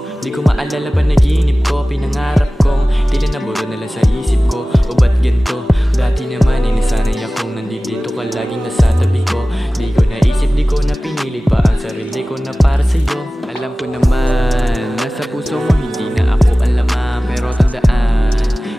ko, di ko maalala pa naginip ko Pinangarap kong tila naburo na lang sa isip ko. O ba't ganito? Dati naman inisanay akong nandito ka laging nasa tabi ko. Di ko naisip, di ko na pinili pa ang sarili ko na para sa'yo. Alam ko naman, nasa puso mo hindi na ako ang laman Pero tandaan,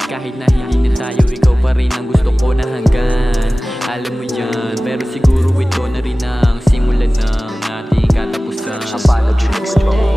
kahit na hindi na tayo Ikaw pa rin ang gusto ko na hanggan. Alam mo yan, pero siguro ito na rin ang simulan ng ating katapusan. Apologies to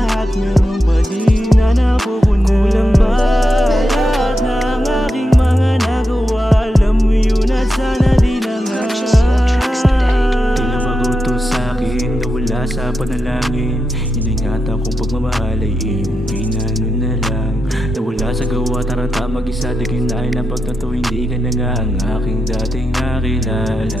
sa panalangin. Iningatan kong pagmamahal ay iyong ginano na lang. Nawala sa gawa tarata mag-isa. Di kinain ang pagtato Hindi ka na nga ang aking dating nakilala.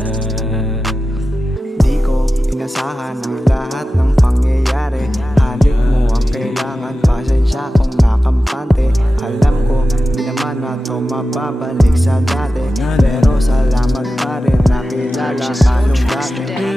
Di ko inasahan ang lahat ng pangyayari. Halik mo ang kailangan Pasensya kung nakampante. Alam ko di naman na to mababalik sa dati. Pero salamat pa rin nakilala ka nung dati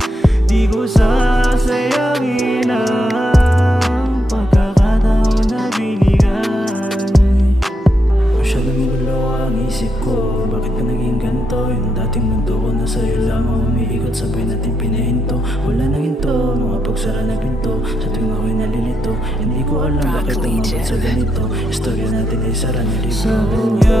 sa'yo lamang umiikot Sabay natin pinahinto. Wala nang hinto Mga pagsara na pinto Sa tuwing ako'y nalilito Hindi ko alam bakit umabot sa ganito. Istorya natin ay sara na libro Sa kanya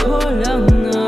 ko lang na